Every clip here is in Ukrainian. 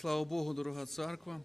Слава Богу, дорога церква.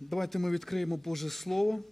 Давайте ми відкриємо Боже Слово.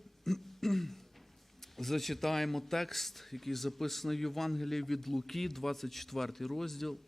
Зачитаємо текст, який записаний в Євангелії від Луки, 24 розділ.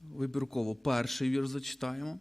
Вибірково перший вірш зачитаємо.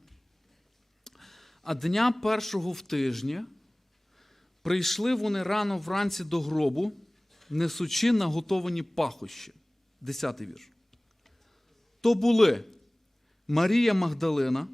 А дня першого в тижні прийшли вони рано вранці до гробу, несучи наготовані пахощі. Десятий вірш. То були Марія Магдалина,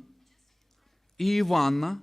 і Іванна,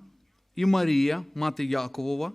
і Марія, мати Яковова,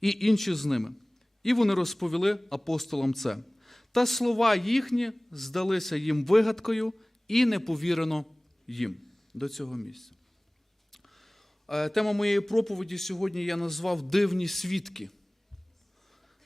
і інші з ними. І вони розповіли апостолам це. Та слова їхні здалися їм вигадкою і не повірено їм до цього місця. Е, Тема моєї проповіді сьогодні я назвав Дивні свідки.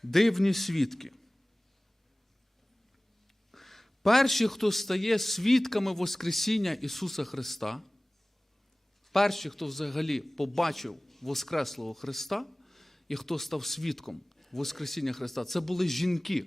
Дивні свідки. Перші, хто стає свідками Воскресіння Ісуса Христа, перші, хто взагалі побачив Воскреслого Христа, і хто став свідком Воскресіння Христа, це були жінки.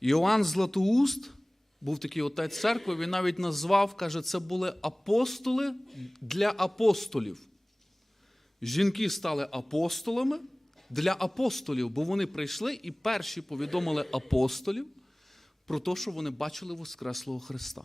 Іоанн Златоуст був такий отець церкви, він навіть назвав, каже, це були апостоли для апостолів. Жінки стали апостолами для апостолів, бо вони прийшли і перші повідомили апостолів про те, що вони бачили Воскреслого Христа.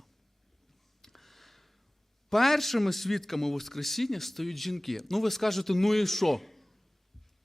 Першими свідками Воскресіння стають жінки. Ну, ви скажете, ну і що?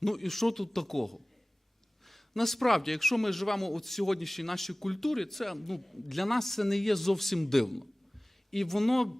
Ну і що тут такого? Насправді, якщо ми живемо у сьогоднішній нашій культурі, це ну, для нас це не є зовсім дивно. І воно,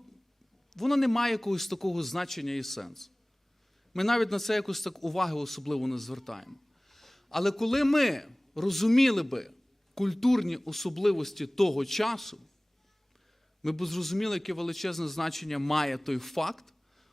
воно не має якогось такого значення і сенсу. Ми навіть на це якось так уваги особливо не звертаємо. Але коли ми розуміли би культурні особливості того часу, ми б зрозуміли, яке величезне значення має той факт,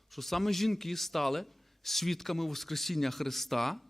що саме жінки стали свідками Воскресіння Христа,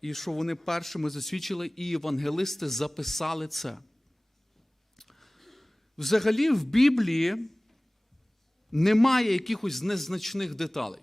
і що вони першими засвідчили, і євангелисти записали це. Взагалі, в Біблії немає якихось незначних деталей.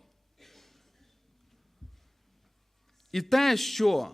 І те, що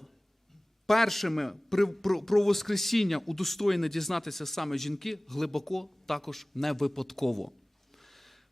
першими про, Воскресіння удостоєні дізнатися саме жінки, глибоко також не випадково.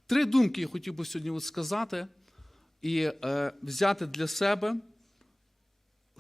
Три думки я хотів би сьогодні сказати і е, взяти для себе,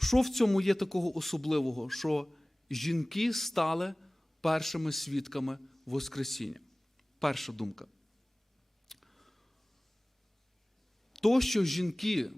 що в цьому є такого особливого, що жінки стали першими свідками Воскресіння. Перша думка. То, що жінки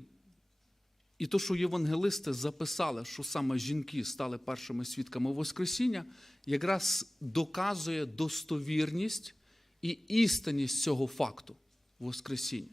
і то, що євангелисти записали, що саме жінки стали першими свідками Воскресіння, якраз доказує достовірність і істинність цього факту Воскресіння.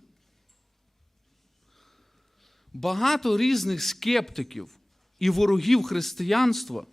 Багато різних скептиків і ворогів християнства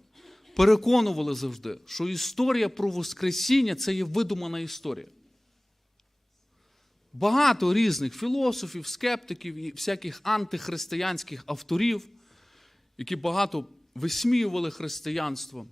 переконували завжди, що історія про Воскресіння це є видумана історія. Багато різних філософів, скептиків і всяких антихристиянських авторів, які багато висміювали християнство,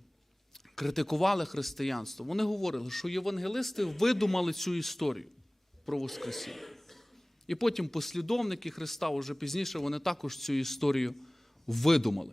критикували християнство, вони говорили, що євангелисти видумали цю історію про Воскресіння. І потім послідовники Христа вже пізніше вони також цю історію видумали.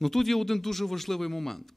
Ну тут є один дуже важливий момент.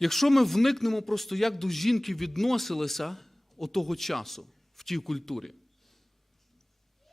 Якщо ми вникнемо просто, як до жінки відносилися отого часу в тій культурі,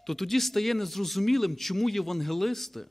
то тоді стає незрозумілим, чому євангелисти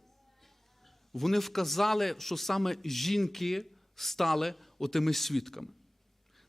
вони вказали, що саме жінки стали отими свідками.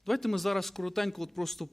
Давайте ми зараз коротенько от просто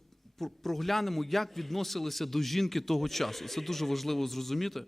проглянемо, як відносилися до жінки того часу. Це дуже важливо зрозуміти,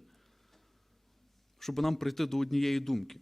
щоб нам прийти до однієї думки.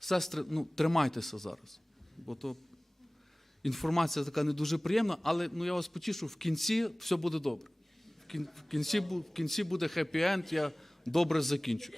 Сестри, ну, тримайтеся зараз, бо то інформація така не дуже приємна, але ну, я вас потішу, в кінці все буде добре. В кін- В кінці, в кінці буде хеппі-енд, я добре закінчу.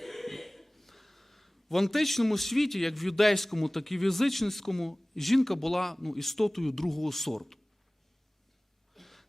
В античному світі, як в юдейському, так і в язичницькому, жінка була ну, істотою другого сорту.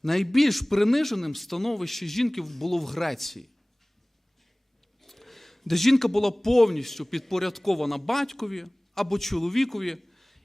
Найбільш приниженим становище жінки було в Греції де жінка була повністю підпорядкована батькові або чоловікові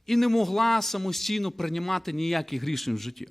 і не могла самостійно приймати ніяких рішень в житті.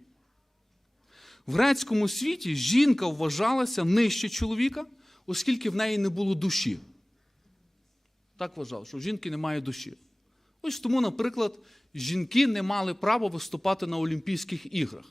В грецькому світі жінка вважалася нижче чоловіка, оскільки в неї не було душі. Так вважав, що в жінки немає душі. Ось тому, наприклад, жінки не мали права виступати на Олімпійських іграх.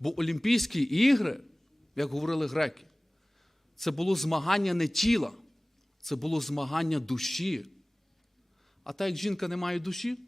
Бо Олімпійські ігри, як говорили греки, це було змагання не тіла, це було змагання душі. А так як жінка не має душі,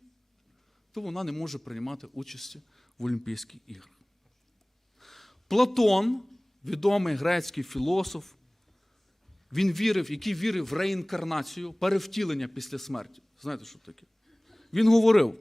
то вона не може приймати участі в Олімпійських іграх. Платон, відомий грецький філософ, він вірив, який вірив в реінкарнацію, перевтілення після смерті. Знаєте, що таке? Він говорив,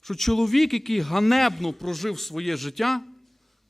що чоловік, який ганебно прожив своє життя,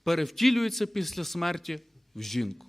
перевтілюється після смерті в жінку.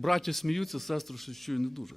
Браття сміються, сестри щось чую не дуже.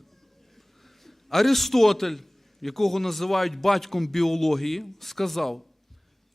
Аристотель, якого називають батьком біології, сказав: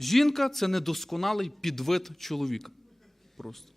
жінка це недосконалий підвид чоловіка. Просто.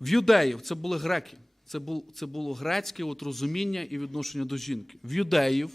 В юдеїв це були греки. Це було, це було грецьке от розуміння і відношення до жінки. В юдеїв,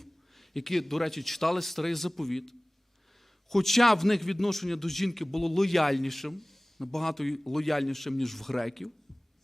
які, до речі, читали старий заповіт, хоча в них відношення до жінки було лояльнішим, набагато лояльнішим, ніж в греків,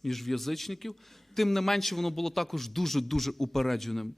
ніж в язичників, тим не менше воно було також дуже-дуже упередженим.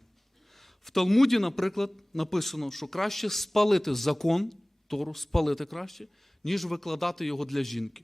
В Талмуді, наприклад, написано, що краще спалити закон, Тору спалити краще, ніж викладати його для жінки.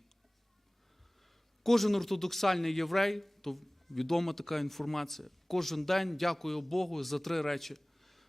Кожен ортодоксальний єврей, то відома така інформація, кожен день дякує Богу за три речі: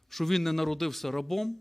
що він не народився рабом,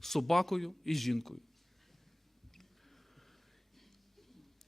собакою і жінкою.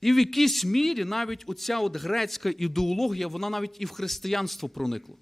І в якійсь мірі навіть оця от грецька ідеологія, вона навіть і в християнство проникла.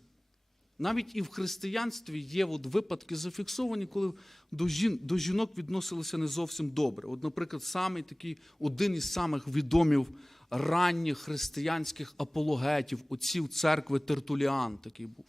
Навіть і в християнстві є от випадки зафіксовані, коли до, жін, до жінок відносилися не зовсім добре. От, наприклад, самий такий один із самих відомів ранніх християнських апологетів, отців церкви Тертуліан такий був.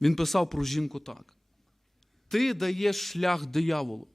Він писав про жінку так: Ти даєш шлях дияволу,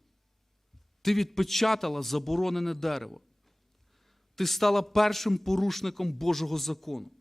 ти відпечатала заборонене дерево, ти стала першим порушником Божого закону.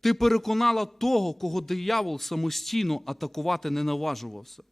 Ти переконала того, кого диявол самостійно атакувати не наважувався.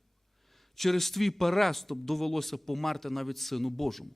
Через твій переступ довелося померти навіть Сину Божому.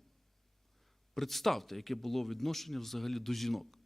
Представте, яке було відношення взагалі до жінок.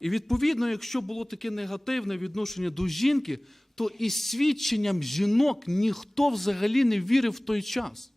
І відповідно, якщо було таке негативне відношення до жінки, то із свідченням жінок ніхто взагалі не вірив в той час.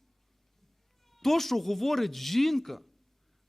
То, що говорить жінка,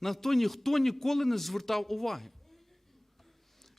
то ніхто ніколи не звертав уваги.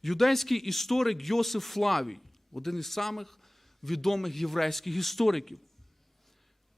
Юдейський історик Йосиф Флавій, один із самих відомих єврейських істориків,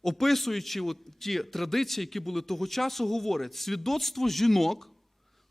описуючи от ті традиції, які були того часу, говорить, свідоцтво жінок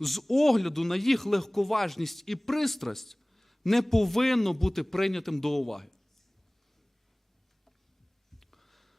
з огляду на їх легковажність і пристрасть не повинно бути прийнятим до уваги.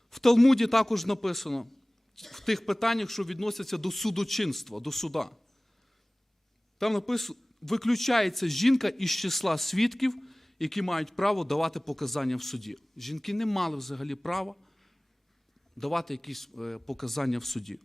В Талмуді також написано в тих питаннях, що відносяться до судочинства, до суда. Там написано, виключається жінка із числа свідків, які мають право давати показання в суді. Жінки не мали взагалі права давати якісь е, показання в суді.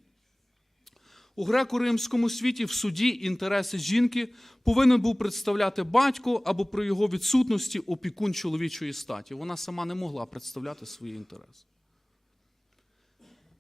У греко-римському світі в суді інтереси жінки повинен був представляти батько або при його відсутності опікун чоловічої статі. Вона сама не могла представляти свої інтереси.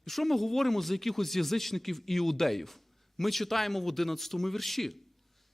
І що ми говоримо за якихось язичників іудеїв? Ми читаємо в 11 вірші.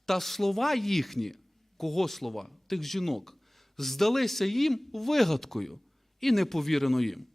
Та слова їхні, кого слова? Тих жінок, здалися їм вигадкою і не повірено їм.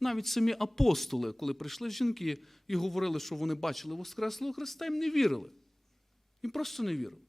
Навіть самі апостоли, коли прийшли жінки і говорили, що вони бачили Воскреслого Христа, їм не вірили. Їм просто не вірили.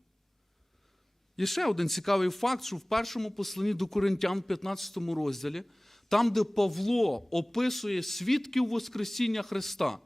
Є ще один цікавий факт, що в першому посланні до Коринтян, в 15 розділі, там, де Павло описує свідків Воскресіння Христа,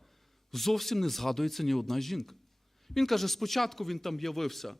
зовсім не згадується ні одна жінка. Він каже, спочатку він там явився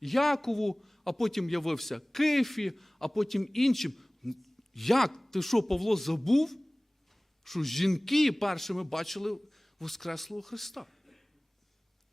Якову, а потім явився Кифі, а потім іншим. Як? Ти що, Павло забув, що жінки першими бачили Воскреслого Христа?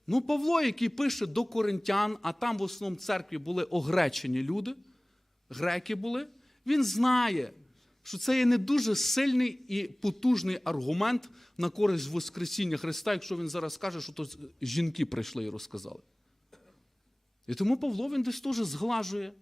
Ну, Павло, який пише до коринтян, а там в основному церкві були огречені люди, греки були, він знає, що це є не дуже сильний і потужний аргумент на користь Воскресіння Христа, якщо він зараз скаже, що то жінки прийшли і розказали. І тому Павло він десь теж зглажує.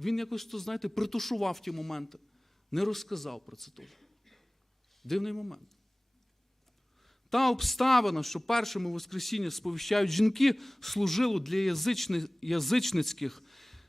Він якось, то, знаєте, притушував ті моменти, не розказав про це теж. Дивний момент. Та обставина, що першими Воскресіння сповіщають жінки, служило для язични, язичницьких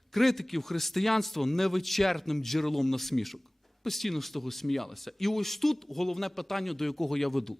критиків християнства невичерпним джерелом насмішок. Постійно з того сміялися. І ось тут головне питання, до якого я веду.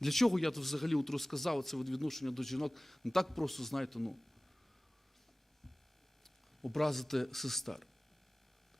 Для чого я взагалі от розказав це відношення до жінок? Не так просто, знаєте, ну, образити сестер.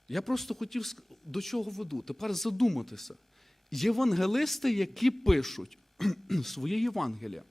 Я просто хотів до чого веду. Тепер задуматися. Євангелисти, які пишуть своє Євангелія,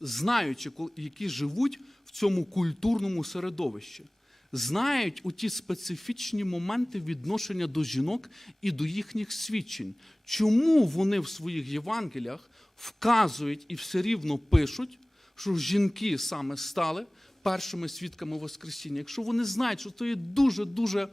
знаючи, які живуть в цьому культурному середовищі, знають у ті специфічні моменти відношення до жінок і до їхніх свідчень. Чому вони в своїх Євангеліях вказують і все рівно пишуть, що жінки саме стали першими свідками Воскресіння, якщо вони знають, що це є дуже-дуже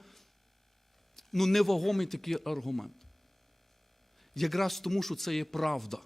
ну, невагомий такий аргумент. Якраз тому, що це є правда.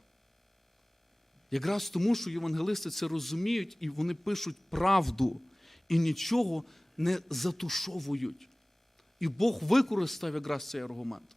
Якраз тому, що євангелисти це розуміють і вони пишуть правду і нічого не затушовують. І Бог використав якраз цей аргумент.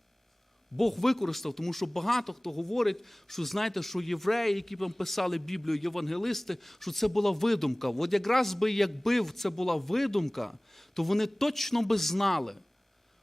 Бог використав, тому що багато хто говорить, що знаєте, що євреї, які вам писали Біблію, євангелисти, що це була видумка. От якраз би якби це була видумка, то вони точно би знали,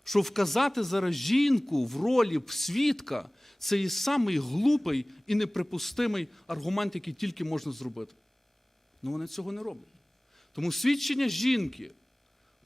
що вказати зараз жінку в ролі свідка це є самий глупий і неприпустимий аргумент, який тільки можна зробити. Ну вони цього не роблять. Тому свідчення жінки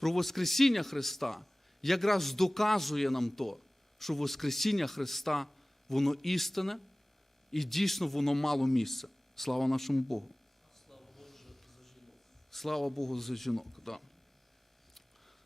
про Воскресіння Христа якраз доказує нам то, що Воскресіння Христа воно істинне і дійсно воно мало місця. Слава нашому Богу. Слава Богу за жінок. Да.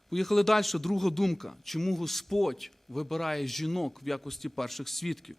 Поїхали далі. Друга думка. Чому Господь вибирає жінок в якості перших свідків?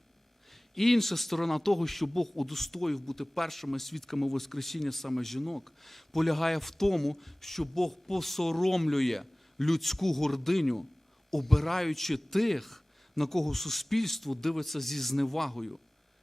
Інша сторона того, що Бог удостоїв бути першими свідками Воскресіння саме жінок, полягає в тому, що Бог посоромлює людську гординю, обираючи тих, на кого суспільство дивиться зі зневагою,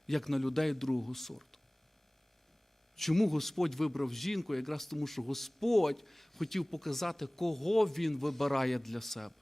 як на людей другого сорту. Чому Господь вибрав жінку? Якраз тому, що Господь хотів показати, кого Він вибирає для себе.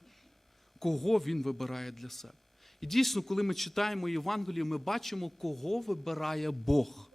Кого Він вибирає для себе. І дійсно, коли ми читаємо Євангелію, ми бачимо, кого вибирає Бог.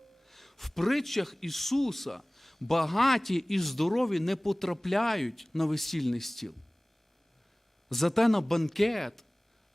В притчах Ісуса багаті і здорові не потрапляють на весільний стіл. Зате на банкет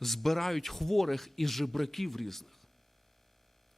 збирають хворих і жебраків різних.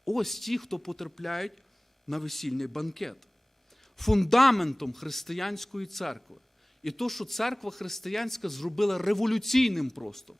Ось ті, хто потрапляють на весільний банкет. Фундаментом християнської церкви. І то, що церква християнська зробила революційним просто.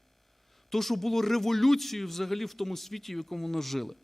То, що було революцією взагалі в тому світі, в якому вона жили.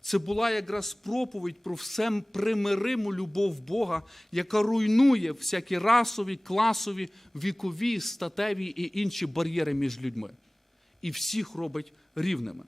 Це була якраз проповідь про все примириму любов Бога, яка руйнує всякі расові, класові, вікові, статеві і інші бар'єри між людьми. І всіх робить рівними.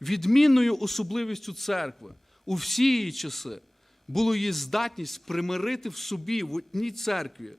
Відмінною особливістю церкви у всі її часи було її здатність примирити в собі в одній церкві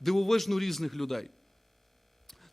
дивовижно різних людей,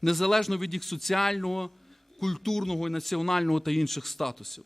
незалежно від їх соціального, культурного національного та інших статусів.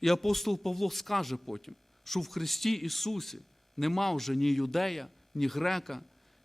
І апостол Павло скаже потім, що в Христі Ісусі нема вже ні юдея, ні грека,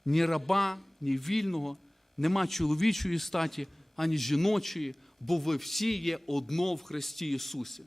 ні раба, ні вільного, нема чоловічої статі, ані жіночої, бо ви всі є одно в Христі Ісусі.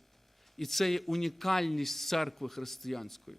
І це є унікальність церкви християнської.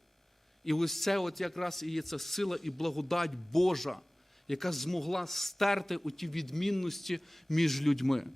І ось це от якраз і є ця сила і благодать Божа, яка змогла стерти оті відмінності між людьми.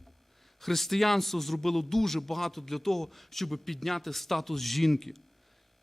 Християнство зробило дуже багато для того, щоб підняти статус жінки.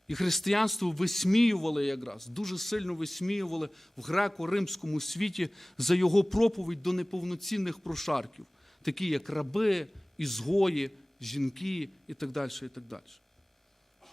І християнство висміювали якраз, дуже сильно висміювали в греко-римському світі за його проповідь до неповноцінних прошарків, такі як раби, ізгої, жінки і так далі. І так далі.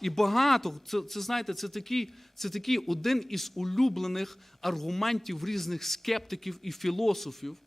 І багато, це, це знаєте, це такий, це такий один із улюблених аргументів різних скептиків і філософів,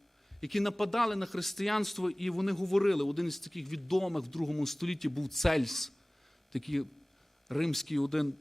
які нападали на християнство, і вони говорили, один із таких відомих в другому столітті був Цельс, такий римський один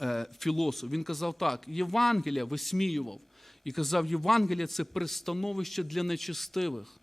е, філософ. Він казав так: Євангелія висміював і казав, Євангелія це пристановище для нечестивих,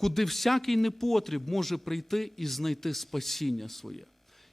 куди всякий непотріб може прийти і знайти спасіння своє.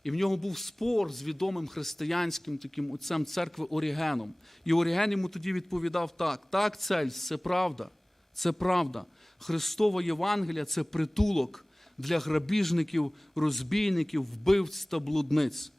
І в нього був спор з відомим християнським таким отцем церкви Орігеном. І Оріген йому тоді відповідав так: так, Цельс, це правда, це правда. Христова Євангелія це притулок для грабіжників, розбійників, вбивць та блудниць.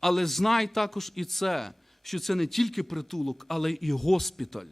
Але знай також і це, що це не тільки притулок, але і госпіталь.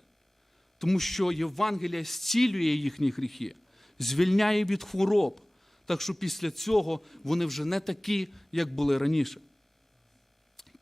Тому що Євангелія зцілює їхні гріхи, звільняє від хвороб, так що після цього вони вже не такі, як були раніше.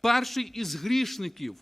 Перший із грішників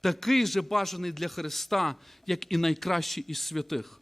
такий же бажаний для Христа, як і найкращий із святих.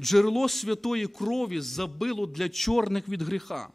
Джерело святої крові забило для чорних від гріха.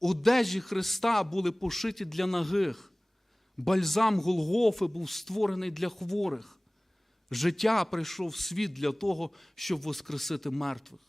Одежі Христа були пошиті для нагих. Бальзам Голгофи був створений для хворих. Життя прийшов в світ для того, щоб воскресити мертвих.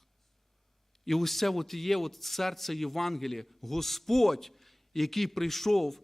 І це от є от серце Євангелія, Господь, який прийшов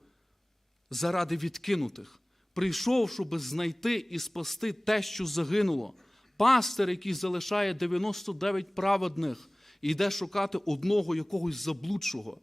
заради відкинутих, прийшов, щоб знайти і спасти те, що загинуло. Пастир, який залишає 99 праведних і йде шукати одного якогось заблудшого.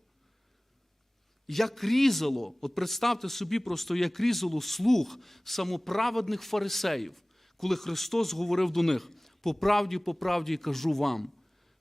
Як різало, от представте собі просто, як різало слух самоправедних фарисеїв, коли Христос говорив до них: по правді, по правді кажу вам,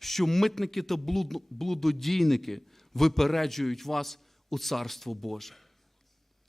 що митники та блудодійники випереджують вас у Царство Боже.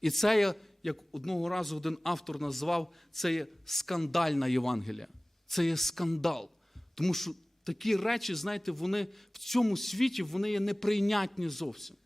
І це є, як одного разу один автор назвав, це є скандальна Євангелія. Це є скандал. Тому що такі речі, знаєте, вони в цьому світі вони є неприйнятні зовсім.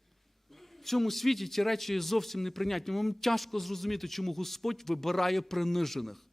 В цьому світі ті речі є зовсім неприйнятні. Вам тяжко зрозуміти, чому Господь вибирає принижених,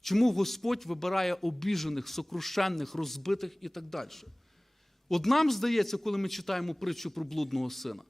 чому Господь вибирає обіжених, сокрушенних, розбитих і так далі. От нам здається, коли ми читаємо притчу про блудного сина,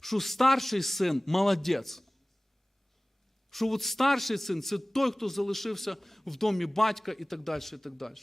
що старший син молодець. Що от старший син це той, хто залишився в домі батька і так далі. і так далі.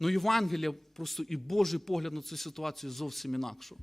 Ну, Євангелія просто і Божий погляд на цю ситуацію зовсім інакше.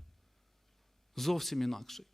Зовсім інакший.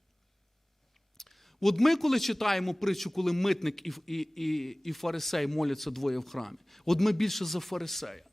От ми, коли читаємо притчу, коли митник і, і, і, і фарисей моляться двоє в храмі, от ми більше за фарисея.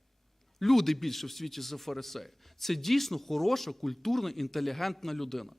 Люди більше в світі за фарисея. Це дійсно хороша, культурна, інтелігентна людина.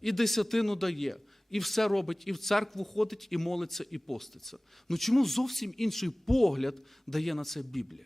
І десятину дає, і все робить, і в церкву ходить, і молиться, і поститься. Ну чому зовсім інший погляд дає на це Біблія?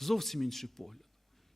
Зовсім інший погляд.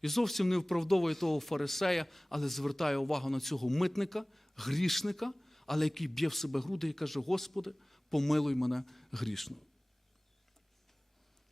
І зовсім не вправдовує того фарисея, але звертає увагу на цього митника, грішника, але який б'є в себе груди і каже: Господи, помилуй мене грішного.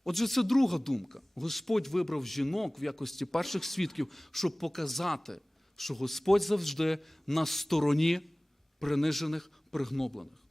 Отже, це друга думка. Господь вибрав жінок в якості перших свідків, щоб показати, що Господь завжди на стороні принижених, пригноблених.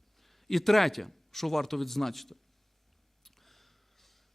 І третє, що варто відзначити.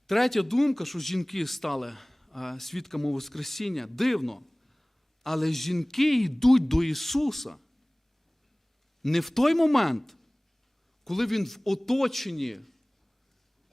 Третя думка, що жінки стали свідками Воскресіння, дивно. Але жінки йдуть до Ісуса не в той момент, коли Він в оточенні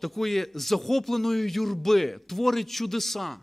такої захопленої юрби творить чудеса,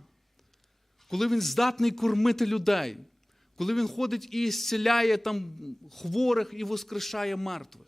коли Він здатний кормити людей, коли Він ходить і зціляє там хворих і воскрешає мертвих.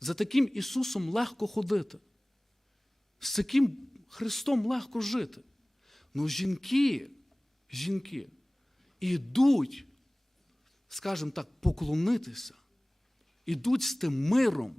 За таким Ісусом легко ходити. З таким Христом легко жити. Ну, жінки, жінки ідуть, скажімо так, поклонитися, ідуть з тим миром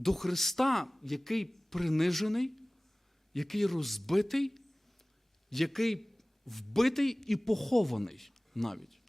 до Христа, який принижений, який розбитий, який вбитий і похований навіть.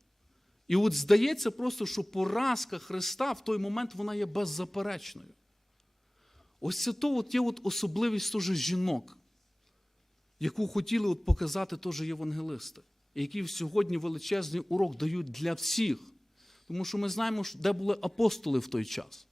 І от здається просто, що поразка Христа в той момент вона є беззаперечною. Ось це то от є от особливість теж жінок, яку хотіли от показати теж євангелисти, і які сьогодні величезний урок дають для всіх. Тому що ми знаємо, де були апостоли в той час.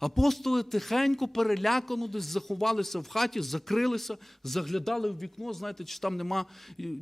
Апостоли тихенько, перелякано, десь заховалися в хаті, закрилися, заглядали в вікно, знаєте, чи там нема,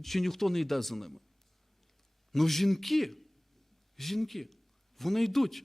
чи ніхто не йде за ними. Ну, жінки, жінки, вони йдуть.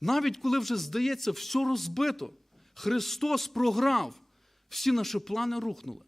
Навіть коли вже здається, все розбито, Христос програв, всі наші плани рухнули.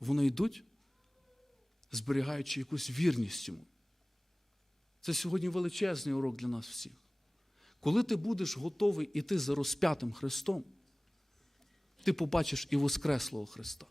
Вони йдуть, зберігаючи якусь вірність йому. Це сьогодні величезний урок для нас всіх. Коли ти будеш готовий іти за розп'ятим Христом, ти побачиш і Воскреслого Христа.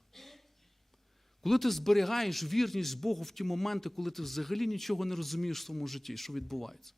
Коли ти зберігаєш вірність Богу в ті моменти, коли ти взагалі нічого не розумієш в своєму житті, що відбувається.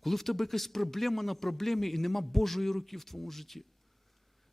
Коли в тебе якась проблема на проблемі і нема Божої руки в твоєму житті.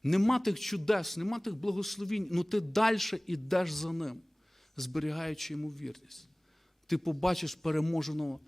Нема тих чудес, нема тих благословінь, ну ти далі йдеш за ним, зберігаючи йому вірність. ти побачиш переможеного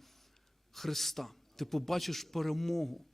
Христа, ти побачиш перемогу.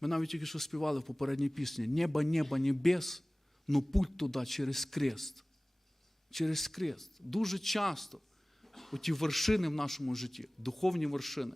Ми навіть тільки що співали в попередній пісні Небо, небо, небес, но путь туди через крест. Через крест. Дуже часто оті вершини в нашому житті, духовні вершини,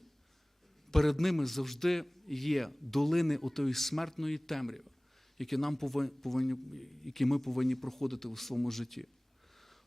перед ними завжди є долини отої смертної темряви, які, нам повинні, які ми повинні проходити у своєму житті.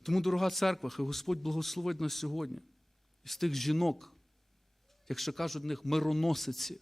Тому, дорога церква, хай Господь благословить нас сьогодні із тих жінок, як ще кажуть, в них мироносиці,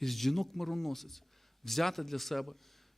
із жінок мироносиць, взяти для себе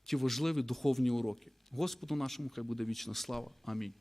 ті важливі духовні уроки. Господу нашому хай буде вічна слава. Амінь.